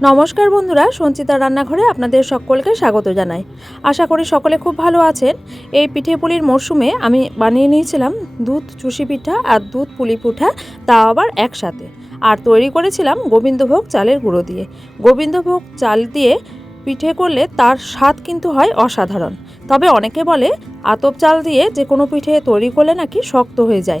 নমস্কার বন্ধুরা সঞ্চিতা রান্নাঘরে আপনাদের সকলকে স্বাগত জানাই। আশা করি সকলে খুব ভালো আছেন। এই পিঠে পুলির মরশুমে আমি বানিয়ে নিয়েছিলাম দুধ, চুষি পিঠা আর দুধ পুলি পিঠা তা আবার একসাথে। আর তৈরি করেছিলাম গোবিন্দভোগ চালের গুঁড়ো দিয়ে। গোবিন্দভোগ চাল দিয়ে পিঠে করলে তার স্বাদ কিন্তু হয় অসাধারণ। তবে অনেকে বলে, আতপ চাল দিয়ে যে কোনো পিঠে তৈরি করলে নাকি শক্ত হয়ে যায়।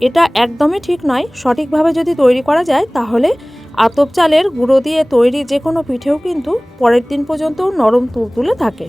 এটা একদমই ঠিক নয়। সঠিকভাবে যদি তৈরি করা যায়, তাহলে আতপ চালের গুঁড়ো দিয়ে তৈরি যে কোনো পিঠেও কিন্তু পরের দিন পর্যন্ত নরম তুলতুলে থাকে।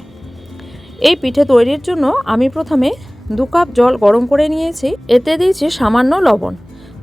এই পিঠে তৈরির জন্য আমি প্রথমে দু কাপ জল গরম করে নিয়েছি। এতে দিয়েছি সামান্য লবণ।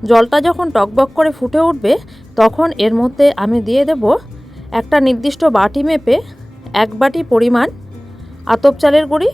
জলটা যখন টকবক করে ফুটে উঠবে, তখন এর মধ্যে আমি দিয়ে দেব একটা নির্দিষ্ট বাটি মেপে এক বাটি পরিমাণ আতপ চালের গুঁড়ি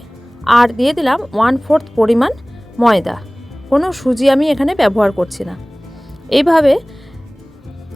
আর দিয়ে দিলাম ওয়ান ফোর্থ পরিমাণ ময়দা। কোনো সুজি আমি এখানে ব্যবহার করছি না। এইভাবে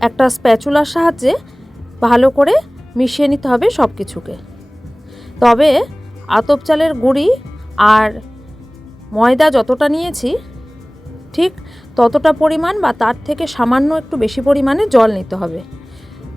একটা স্প্যাচুলার সাহায্যে ভালো করে মিশিয়ে নিতে হবে সব কিছুকে তবে আতপ চালের গুঁড়ি আর ময়দা যতটা নিয়েছি, ঠিক ততটা পরিমাণ বা তার থেকে সামান্য একটু বেশি পরিমাণে জল নিতে হবে।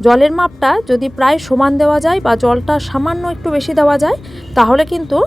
জলের মাপটা যদি প্রায় সমান দেওয়া যায় বা জলটা সামান্য একটু বেশি দেওয়া যায়, তাহলে কিন্তু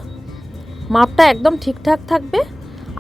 মাপটা একদম ঠিকঠাক থাকবে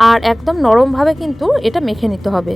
আর একদম নরমভাবে কিন্তু এটা মেখে নিতে হবে।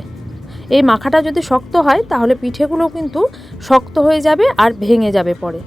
এই মাখাটা যদি শক্ত হয়, তাহলে পিঠেগুলো কিন্তু শক্ত হয়ে যাবে আর ভেঙে যাবে পরে।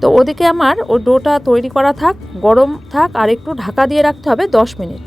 তো ওদিকে আমার ও ডোটা তৈরি করা থাক, গরম থাক আর একটু ঢাকা দিয়ে রাখতে হবে দশ মিনিট।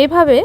এইভাবে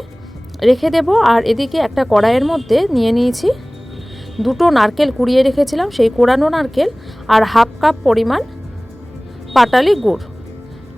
রেখে দেব আর এদিকে একটা কড়াইয়ের মধ্যে নিয়ে নিয়েছি। দুটো নারকেল কুড়িয়ে রেখেছিলাম, সেই কোড়ানো নারকেল আর হাফ কাপ পরিমাণ পাটালি গুড়।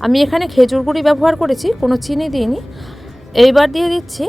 আমি এখানে খেজুর গুঁড়ি ব্যবহার করেছি, কোনো চিনি দিইনি। এইবার দিয়ে দিচ্ছি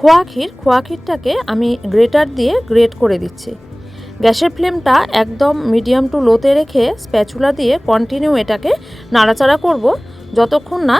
খোয়া ক্ষীর খোয়া ক্ষীরটাকে আমি গ্রেটার দিয়ে গ্রেট করে দিচ্ছি। গ্যাসের ফ্লেমটা একদম মিডিয়াম টু লোতে রেখে স্প্যাচুলা দিয়ে কন্টিনিউ এটাকে নাড়াচাড়া করব, যতক্ষণ না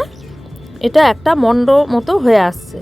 এটা একটা মন্ড মতো হয়ে আসছে।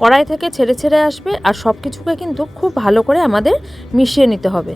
কড়াই থেকে ছেড়ে ছেড়ে আসবে আর সব কিছুকে কিন্তু খুব ভালো করে আমাদের মিশিয়ে নিতে হবে।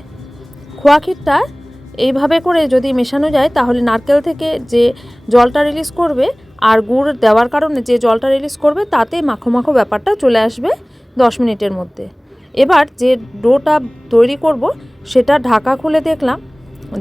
খোয়া ক্ষীরটা এইভাবে করে যদি মেশানো যায়, তাহলে নারকেল থেকে যে জলটা রিলিজ করবে আর গুড় দেওয়ার কারণে যে জলটা রিলিজ করবে, তাতে মাখো মাখো ব্যাপারটা চলে আসবে দশ মিনিটের মধ্যে। এবার যে ডোটা তৈরি করব, সেটা ঢাকা খুলে দেখলাম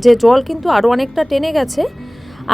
যে জল কিন্তু আরও অনেকটা টেনে গেছে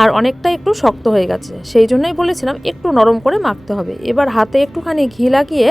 আর অনেকটা একটু শক্ত হয়ে গেছে। সেই জন্যই বলেছিলাম একটু নরম করে মাখতে হবে। এবার হাতে একটুখানি ঘি লাগিয়ে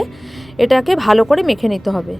এটাকে ভালো করে মেখে নিতে হবে।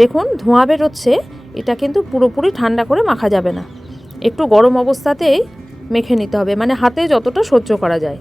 দেখুন, ধোঁয়া বেরোচ্ছে, এটা কিন্তু পুরোপুরি ঠান্ডা করে মাখা যাবে না। একটু গরম অবস্থাতেই মেখে নিতে হবে মানে হাতে যতটা সহ্য করা যায়।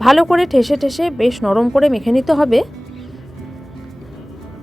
ভালো করে ঠেসে ঠেসে বেশ নরম করে মেখে নিতে হবে।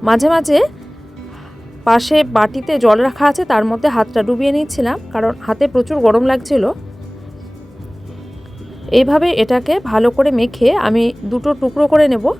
মাঝে মাঝে পাশে বাটিতে জল রাখা আছে, তার মধ্যে হাতটা ডুবিয়ে নিচ্ছিলাম কারণ হাতে প্রচুর গরম লাগছিল। এইভাবে এটাকে ভালো করে মেখে আমি দুটো টুকরো করে নেব,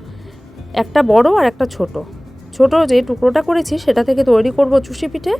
একটা বড় আর একটা ছোট। ছোট যে টুকরোটা করেছি সেটা থেকে তৈরি করব চুষি পিঠে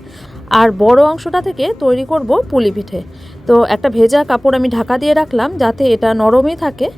আর বড় অংশটা থেকে তৈরি করব পুলি পিঠে। তো একটা ভেজা কাপড় আমি ঢাকা দিয়ে রাখলাম যাতে এটা নরমই থাকে।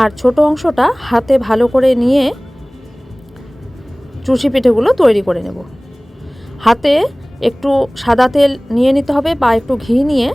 আর ছোট অংশটা হাতে ভালো করে নিয়ে চুষি পিঠেগুলো তৈরি করে নেব। হাতে একটু সাদা তেল নিয়ে নিতে হবে বা একটু ঘি নিয়ে।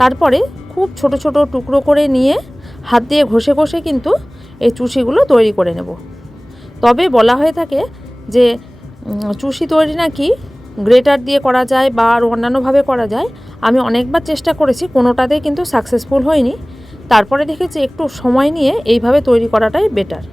তারপরে খুব ছোট ছোট টুকরো করে নিয়ে হাত দিয়ে ঘষে ঘষে কিন্তু এই চুষিগুলো তৈরি করে নেব। তবে বলা হয়ে থাকে যে চুষি তৈরি নাকি গ্রেটার দিয়ে করা যায় বা আরও অন্যান্যভাবে করা যায়, আমি অনেকবার চেষ্টা করেছি, কোনোটাতেই কিন্তু সাকসেসফুল হয়নি। তারপরে দেখেছি একটু সময় নিয়ে এইভাবে তৈরি করাটাই বেটার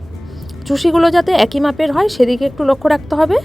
চুষিগুলো যাতে একই মাপের হয়, সেদিকে একটু লক্ষ্য রাখতে হবে।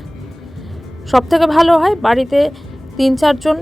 সব থেকে ভালো হয়, বাড়িতে তিন চারজন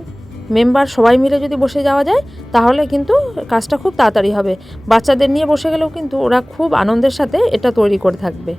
মেম্বার সবাই মিলে যদি বসে যাওয়া যায়, তাহলে কিন্তু কাজটা খুব তাড়াতাড়ি হবে। বাচ্চাদের নিয়ে বসে গেলেও কিন্তু ওরা খুব আনন্দের সাথে এটা তৈরি করে থাকবে।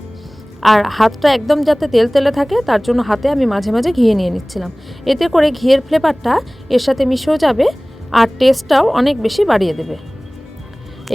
আর হাতটা একদম যাতে তেল তেলে থাকে, তার জন্য হাতে আমি মাঝে মাঝে ঘিয়ে নিয়ে নিচ্ছিলাম। এতে করে ঘিয়ের ফ্লেভারটা এর সাথে মিশেও যাবে আর টেস্টটাও অনেক বেশি বাড়িয়ে দেবে।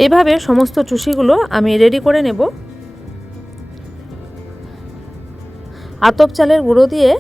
এইভাবে সমস্ত চুষিগুলো আমি রেডি করে নেব। আতপ চালের গুঁড়ো দিয়ে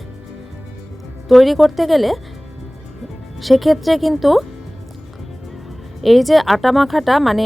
তৈরি করতে গেলে সেক্ষেত্রে কিন্তু এই যে আটা মাখাটা মানে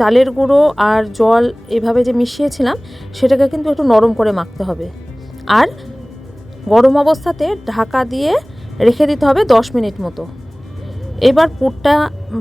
চালের গুঁড়ো আর জল এভাবে যে মিশিয়েছিলাম, সেটাকে কিন্তু একটু নরম করে মাখতে হবে। আর গরম অবস্থাতে ঢাকা দিয়ে রেখে দিতে হবে দশ মিনিট মতো। এবার পুরটা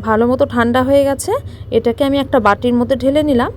ভালো মতো ঠান্ডা হয়ে গেছে, এটাকে আমি একটা বাটির মধ্যে ঢেলে নিলাম।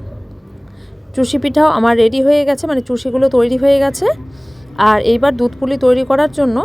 চুষি পিঠাও আমার রেডি হয়ে গেছে মানে চুষিগুলো তৈরি হয়ে গেছে। আর এইবার দুধ পুলি তৈরি করার জন্য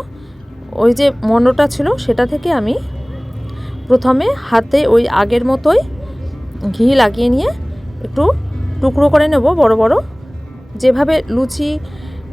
ওই যে মন্ডটা ছিল, সেটা থেকে আমি প্রথমে হাতে ওই আগের মতোই ঘি লাগিয়ে নিয়ে একটু টুকরো করে নেব বড় বড় যেভাবে লুচি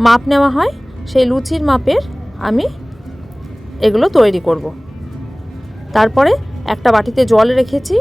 মাপ নেওয়া হয়, সেই লুচির মাপের আমি এগুলো তৈরি করব। তারপরে একটা বাটিতে জল রেখেছি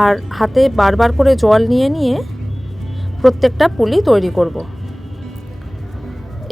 আর হাতে বারবার করে জল নিয়ে নিয়ে প্রত্যেকটা পুলি তৈরি করব।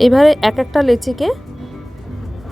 এবারে এক একটা লেচিকে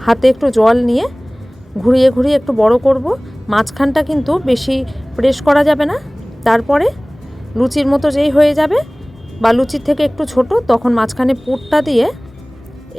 হাতে একটু জল নিয়ে ঘুরিয়ে ঘুরিয়ে একটু বড় করব মাঝখানটা কিন্তু বেশি প্রেস করা যাবে না। তারপরে লুচির মতো যেই হয়ে যাবে বা লুচির থেকে একটু ছোট, তখন মাঝখানে পুরটা দিয়ে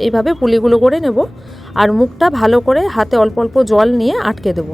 এইভাবে পুলিগুলো করে নেব আর মুখটা ভালো করে হাতে অল্প অল্প জল নিয়ে আটকে দেব।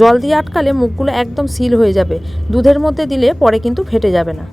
জল দিয়ে আটকালে মুখগুলো একদম সিল হয়ে যাবে। দুধের মধ্যে দিলে পরে কিন্তু ফেটে যাবে না।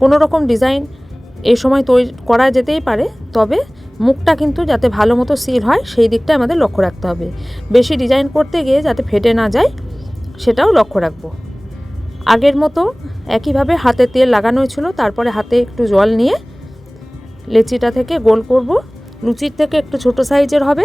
কোনো রকম ডিজাইন এই সময় তৈরি করা যেতেই পারে, তবে মুখটা কিন্তু যাতে ভালো মতো সিল হয়, সেই দিকটা আমাদের লক্ষ্য রাখতে হবে। বেশি ডিজাইন করতে গিয়ে যাতে ফেটে না যায় সেটাও লক্ষ্য রাখব। আগের মতো একইভাবে হাতে তেল লাগানো ছিল তারপরে হাতে একটু জল নিয়ে লেচিটা থেকে গোল করব। লুচির থেকে একটু ছোট সাইজের হবে।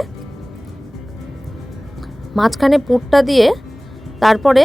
মাঝখানে পুরটা দিয়ে তারপরে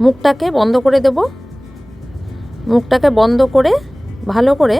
মুখটাকে বন্ধ করে দেব। মুখটাকে বন্ধ করে ভালো করে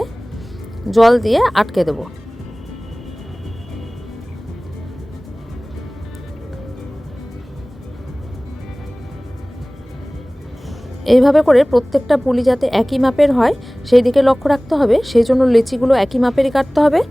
জল দিয়ে আটকে দেব। এইভাবে করে প্রত্যেকটা পুলি যাতে একই মাপের হয়, সেই দিকে লক্ষ্য রাখতে হবে। সেই জন্য লেচিগুলো একই মাপেরই কাটতে হবে।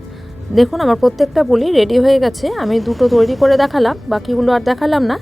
দেখুন, আমার প্রত্যেকটা পুলি রেডি হয়ে গেছে। আমি দুটো তৈরি করে দেখালাম, বাকিগুলো আর দেখালাম না।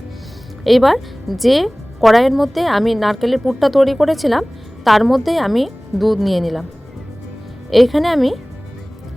এইবার যে কড়াইয়ের মধ্যে আমি নারকেলের পুরটা তৈরি করেছিলাম, তার মধ্যে আমি দুধ নিয়ে নিলাম। এইখানে আমি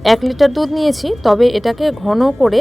এক লিটার দুধ নিয়েছি, তবে এটাকে ঘন করে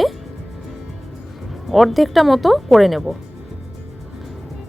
অর্ধেকটা মতো করে নেব।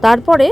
তারপরে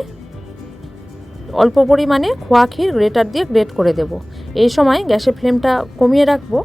অল্প পরিমাণে খোয়া ক্ষীর গ্রেটার দিয়ে গ্রেট করে দেব। এই সময় গ্যাসের ফ্লেমটা কমিয়ে রাখব।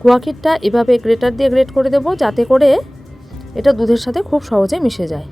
খোয়া ক্ষীরটা এভাবে গ্রেটার দিয়ে গ্রেট করে দেব যাতে করে এটা দুধের সাথে খুব সহজে মিশে যায়।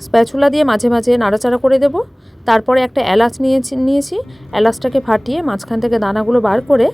স্প্যাচুলা দিয়ে মাঝে মাঝে নাড়াচাড়া করে দেব। তারপরে একটা এলাচ নিয়েছি নিয়েছি। এলাচটাকে ফাটিয়ে মাঝখান থেকে দানাগুলো বার করে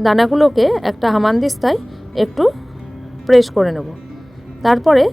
দানাগুলোকে একটা হামানদিস্তায় একটু প্রেস করে নেব। তারপরে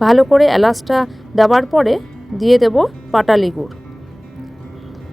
ভালো করে এলাচটা দেওয়ার পরে দিয়ে দেব পাটালি গুড়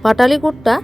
পাটালি গুড়টা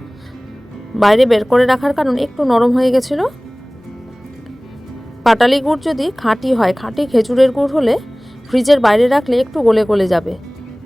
বাইরে বের করে রাখার কারণে একটু নরম হয়ে গেছিল। পাটালি গুড় যদি খাঁটি হয়, খাঁটি খেজুরের গুড় হলে ফ্রিজের বাইরে রাখলে একটু গলে গলে যাবে।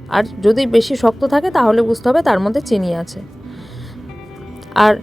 আর যদি বেশি শক্ত থাকে তাহলে বুঝতে হবে তার মধ্যে চিনি আছে। আর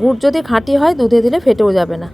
গুড় যদি খাঁটি হয়, দুধে দিলে ফেটেও যাবে না।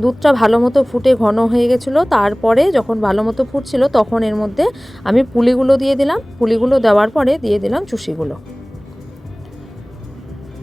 দুধটা ভালো মতো ফুটে ঘন হয়ে গেছিল। তারপরে যখন ভালো মতো ফুটছিল, তখন এর মধ্যে আমি পুলিগুলো দিয়ে দিলাম। পুলিগুলো দেওয়ার পরে দিয়ে দিলাম চুষিগুলো।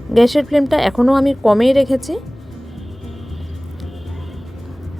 গ্যাসের ফ্লেমটা এখনও আমি কমেই রেখেছি।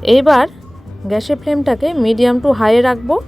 এইবার গ্যাসের ফ্লেমটাকে মিডিয়াম টু হাইয়ে রাখব।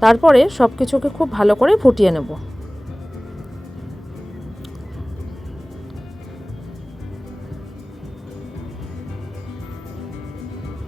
তারপরে সব কিছুকে খুব ভালো করে ফুটিয়ে নেব।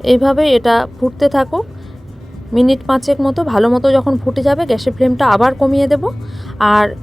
এইভাবে এটা ফুটতে থাকুক। মিনিট পাঁচেক মতো, ভালো মতো যখন ফুটে যাবে, গ্যাসের ফ্লেমটা আবার কমিয়ে দেব। আর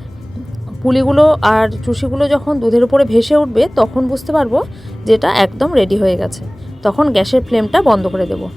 পুলিগুলো আর চুষিগুলো যখন দুধের উপরে ভেসে উঠবে, তখন বুঝতে পারব যে এটা একদম রেডি হয়ে গেছে। তখন গ্যাসের ফ্লেমটা বন্ধ করে দেব।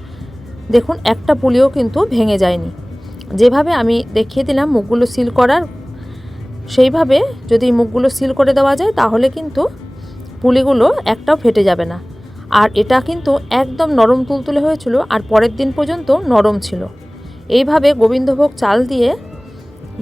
দেখুন, একটা পুলিও কিন্তু ভেঙে যায়নি। যেভাবে আমি দেখিয়ে দিলাম, মুখগুলো সিল করার, সেইভাবে যদি মুখগুলো সিল করে দেওয়া যায়, তাহলে কিন্তু পুলিগুলো একটাও ফেটে যাবে না। আর এটা কিন্তু একদম নরম তুলতুলে হয়েছিল আর পরের দিন পর্যন্ত নরম ছিল। এইভাবে গোবিন্দভোগ চাল দিয়ে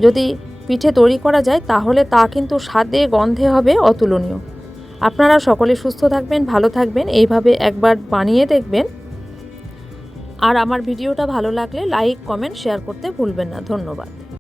যদি পিঠে তৈরি করা যায়, তাহলে তা কিন্তু স্বাদে গন্ধে হবে অতুলনীয়। আপনারা সকলে সুস্থ থাকবেন, ভালো থাকবেন, এইভাবে একবার বানিয়ে দেখবেন। আর আমার ভিডিওটা ভালো লাগলে লাইক, কমেন্ট, শেয়ার করতে ভুলবেন না। ধন্যবাদ।